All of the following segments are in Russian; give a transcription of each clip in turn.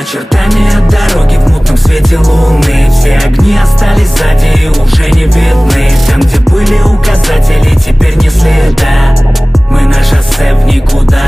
Очертания дороги в мутном свете луны. Все огни остались сзади и уже не видны. Там, где были указатели, теперь не следа. Мы на шоссе в никуда.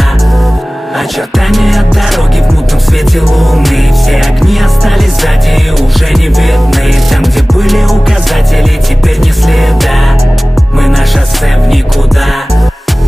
Очертания дороги в мутном свете луны. Все огни остались сзади и уже не видны. Там, где были указатели, теперь не следа. Мы на шоссе в никуда.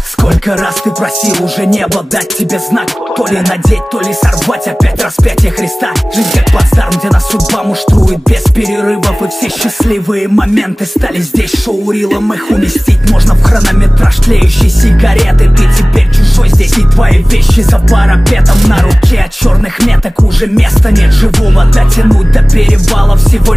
Сколько раз ты просил уже небо дать тебе знак То ли надеть, то ли сорвать. Опять распятие Христа. Жизнь как плацдарм, где нас судьба муштрует без перерывов. И все счастливые моменты стали здесь. Шоурилом Их уместить можно в хронометраж тлеющей сигареты. Ты теперь чужой здесь и твои вещи за парапетом На руке. От черных меток уже места нет живого. Дотянуть до перевала всего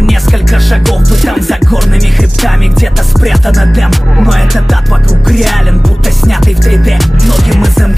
несколько шагов. Бы там за горными хребтами где-то спрятано дем Но этот ад вокруг реален, будто снятый в 3D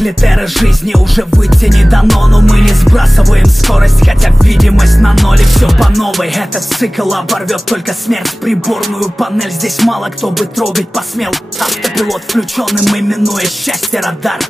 Англитеры жизни уже выйти не дано Но мы не сбрасываем скорость, хотя видимость на ноле. Все по новой, этот цикл оборвет только смерть. Приборную панель. Здесь мало кто бы трогать посмел. Автопилот включенным, именуя счастье радар.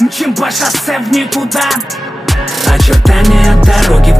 Мчим по шоссе в никуда. Очертания дороги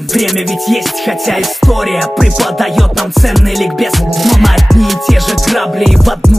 Время ведь есть, хотя история преподает нам ценный ликбез. Но на одни и те же грабли и в одну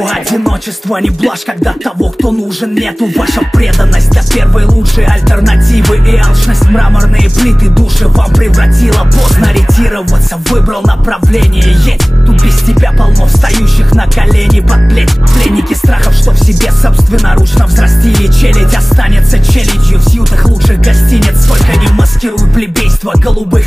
и ту же реку Одиночество не блажь, когда того, кто нужен нету. Ваша преданность до первой лучшей альтернативы. И алчность мраморные плиты души вам превратила. Поздно ретироваться, выбрал направление. Едь, тут без тебя полно встающих на колени. Под плеть Пленники страхов, что в себе собственноручно взрастили. Челядь останется челядью в сьютах лучших гостиниц. Сколько не маскируй плебейство, голубых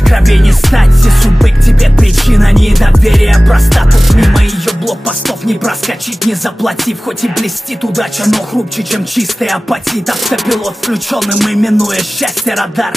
кровей. Не стать Все судьбы к тебе причина недоверия. Проста Тут мимо ее блокпостов не проскочить, не заплатив Хоть и блестит удача, но хрупче, чем чистый апатит. Автопилот включенным, именуя счастье радар.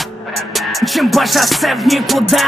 Чем по шоссе в никуда?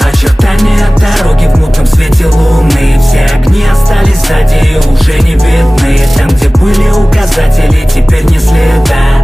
Очертания дороги в мутном свете луны. Все огни остались сзади и уже не видны. Там, где были указатели, теперь не следа.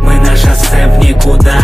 Мы на шоссе в никуда.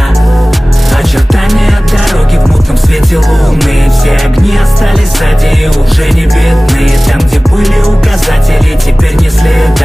Очертания дороги в мутном свете луны все огни остались сзади и уже не видны Там, где были указатели, теперь не следа